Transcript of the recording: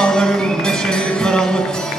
dağların neşeleri karanlık.